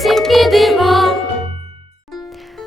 Страшнісінькі дива.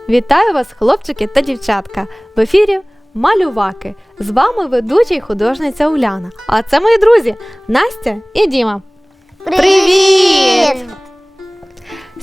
Вітаю вас, хлопчики та дівчатка! В ефірі Малюваки. З вами ведуча і художниця Уляна. А це мої друзі Настя і Діма. Привіт!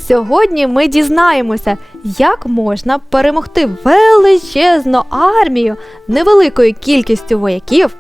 Сьогодні ми дізнаємося, як можна перемогти величезну армію невеликою кількістю вояків,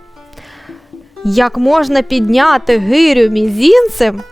як можна підняти гирю мізінцем.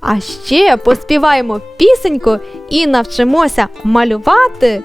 А ще поспіваємо пісеньку і навчимося малювати,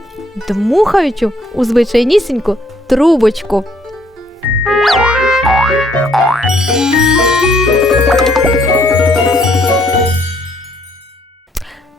дмухаючи у звичайнісіньку трубочку.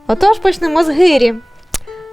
Отож почнемо з гирі.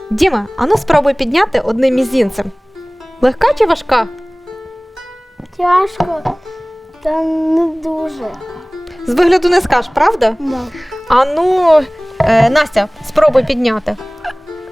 Діма, ану спробуй підняти одним мізінцем. Легка чи важка? Тяжко, та не дуже. З вигляду не скаж, правда? Ану, е, Настя, спробуй підняти.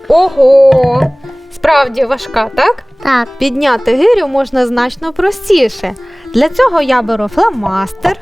Ого! Справді важка, так? Так. Підняти гирю можна значно простіше. Для цього я беру фломастер,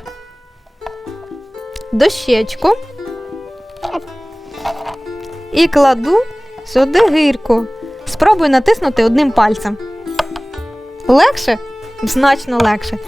дощечку і кладу сюди гирку. Спробуй натиснути одним пальцем. Легше? Значно легше.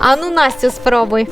Ану, Настю, спробуй.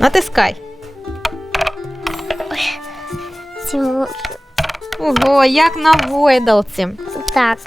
Натискай. Цю- Ого, як на гойдалці. Так.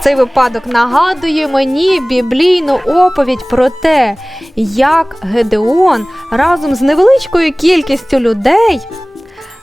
Цей випадок нагадує мені біблійну оповідь про те, як Гедеон разом з невеличкою кількістю людей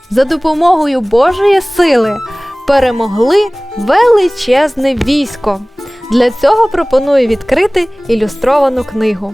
за допомогою Божої сили перемогли величезне військо. Для цього пропоную відкрити ілюстровану книгу.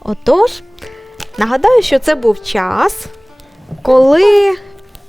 Отож, Нагадаю, що це був час, коли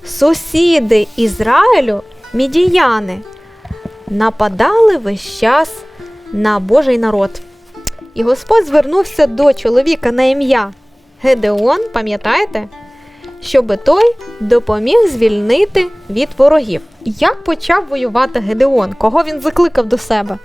сусіди Ізраїлю, мідіяни, нападали весь час на Божий народ. І Господь звернувся до чоловіка на ім'я Гедеон, пам'ятаєте, щоби той допоміг звільнити від ворогів. Як почав воювати Гедеон? Кого він закликав до себе?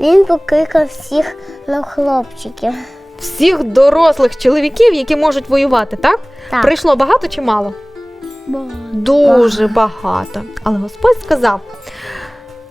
Він покликав всіх на хлопчиків. Всіх дорослих чоловіків, які можуть воювати, так? Так. Прийшло багато чи мало? Дуже багато. Але Господь сказав: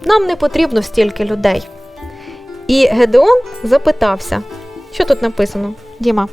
нам не потрібно стільки людей. І Гедеон запитався, що тут написано, Діма?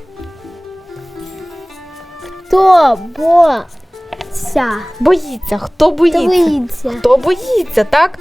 Хто боться? Боїться, хто боїться? боїться? Хто боїться, так?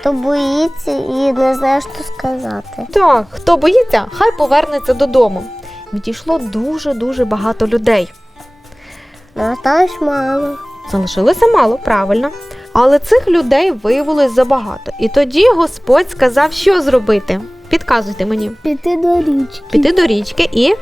Хто боїться і не знає, що сказати. Так, хто боїться, хай повернеться додому. Відійшло дуже-дуже багато людей. Наташ мало. Залишилося мало, правильно. Але цих людей виявилось забагато. І тоді Господь сказав, що зробити. Підказуйте мені. Піти до річки. Піти до річки і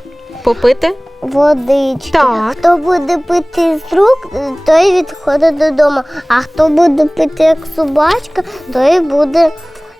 попити. Водички. Так. Хто буде пити з рук, той відходить додому. А хто буде пити як собачка, той буде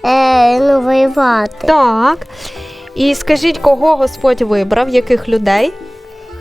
е, ну, воювати. Так. І скажіть, кого Господь вибрав, яких людей?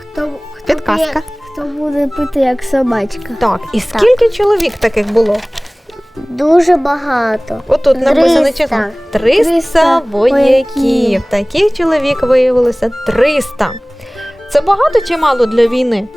Хто, Підказка. хто буде пити як собачка? Так. І скільки чоловік таких було? Дуже багато. Отут написано 300. число. 300 300 вояків. вояків. Таких чоловік виявилося 300. Це багато чи мало для війни?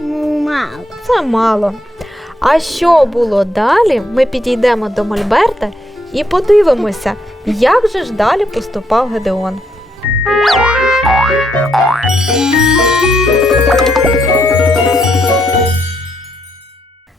Мало. Це мало. А що було далі? Ми підійдемо до Мольберта і подивимося, як же ж далі поступав Гедеон.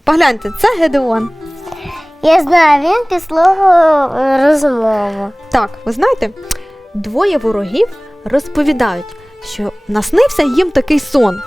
Погляньте, це Гедеон. Я знаю, він післого е, розмову. Так, ви знаєте, двоє ворогів розповідають, що наснився їм такий сон.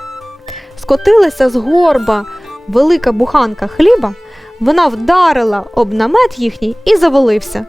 Скотилася з горба велика буханка хліба, вона вдарила об намет їхній і завалився.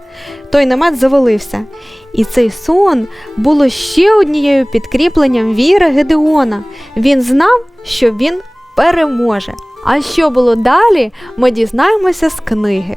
Той намет завалився. І цей сон було ще однією підкріпленням віри Гедеона. Він знав, що він переможе. А що було далі, ми дізнаємося з книги.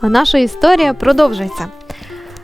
А наша історія продовжується.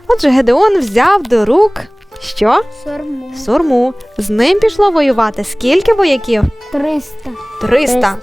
Отже, Гедеон взяв до рук що? Сорму. Сурму. З ним пішло воювати. Скільки вояків? 300. 300.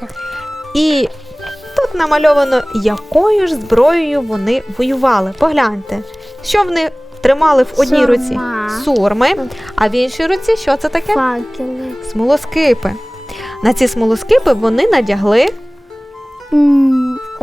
І тут намальовано, якою ж зброєю вони воювали. Погляньте, що вони тримали в одній Сурма. руці сурми, а в іншій руці що це таке? Факели. Смолоскипи. На ці смолоскипи вони надягли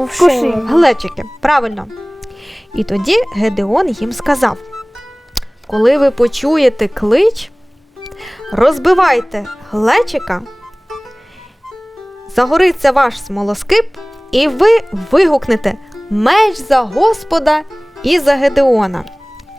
Кувшин. глечики. Правильно. І тоді Гедеон їм сказав: коли ви почуєте клич, розбивайте глечика, загориться ваш смолоскип, і ви вигукнете меч за Господа і за Гедеона.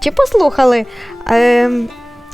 Чи послухали е,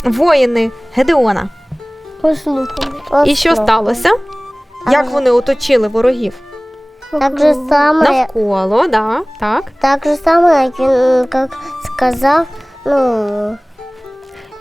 воїни Гедеона? Послухали. І що сталося? Як вони оточили ворогів? Так же саме, Навколо, да, так. так же саме, як він як сказав, ну,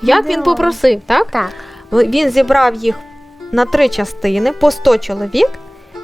Як він попросив, так? так. Він зібрав їх на три частини по 100 чоловік,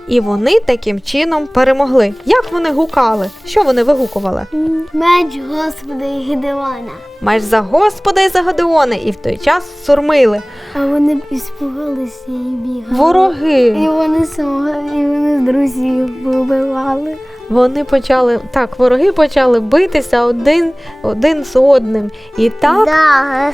і вони таким чином перемогли. Як вони гукали? Що вони вигукували? Меч Господа і Гедеона. Меч за Господа і за Гадеони, і в той час сурмили. А вони іспугалися і бігали. Вороги. вони самого, і вони друзів вбивали. Вони почали так, вороги почали битися один, один з одним. І так Да,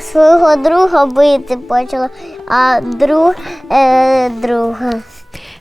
свого друга бити почала, а друг е, друга.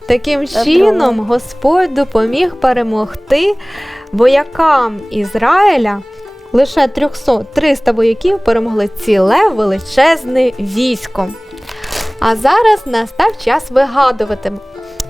Таким чином Господь допоміг перемогти воякам Ізраїля. Лише 300, 300 вояків перемогли ціле величезне військо. А зараз настав час вигадувати.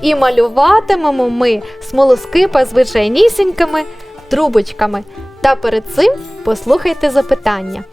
І малюватимемо ми смолоскипа звичайнісінькими трубочками. Та перед цим послухайте запитання.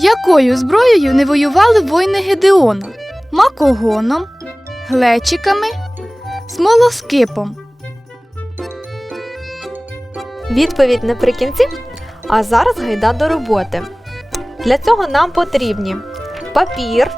Якою зброєю не воювали воїни Гедеона? Макогоном, глечиками, смолоскипом. Відповідь наприкінці. А зараз гайда до роботи. Для цього нам потрібні папір.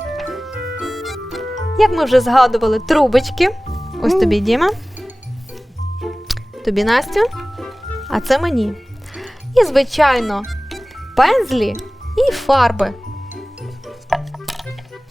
Як ми вже згадували, трубочки. Ось тобі Діма. Тобі Настю. А це мені. І, звичайно, пензлі і фарби.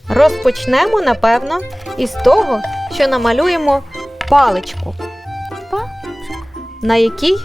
Розпочнемо, напевно, із того, що намалюємо паличку, на якій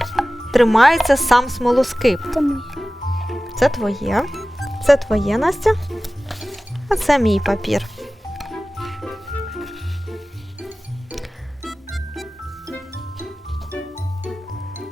тримається сам смолоскип. Це твоє. Це твоє, Настя. А це мій папір.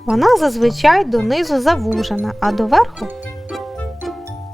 Вона зазвичай донизу завужена, а доверху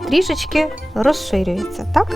трішечки розширюється, так?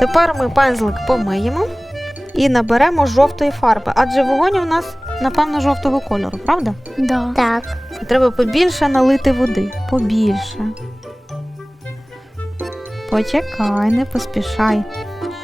Тепер ми пензлик помиємо і наберемо жовтої фарби, адже вогонь у нас, напевно, жовтого кольору, правда? Да. Так. Треба побільше налити води. Побільше. Почекай, не поспішай.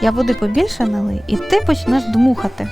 Я води побільше налий, і ти почнеш дмухати.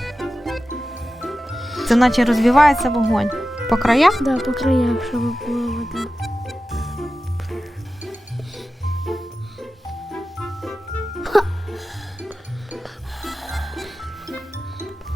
Це наче розвивається вогонь. По краях Да, по краях, щоб була вода.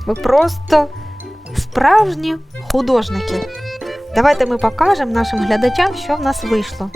ви просто справжні художники. Давайте ми покажемо нашим глядачам, що в нас вийшло.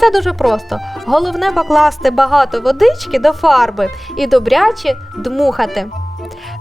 Це дуже просто. Головне покласти багато водички до фарби і добряче дмухати.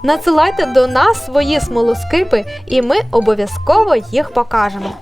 Надсилайте до нас свої смолоскипи, і ми обов'язково їх покажемо.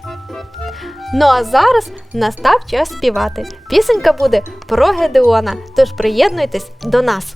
Ну а зараз настав час співати. Пісенька буде про Гедеона, тож приєднуйтесь до нас.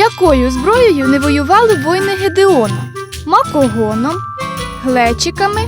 Якою зброєю не воювали воїни Гедеона? Макогоном, глечиками,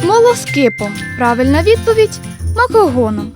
смолоскипом. Правильна відповідь макогоном.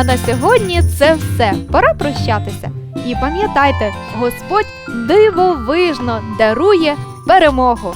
А на сьогодні це все. Пора прощатися. І пам'ятайте, Господь дивовижно дарує перемогу.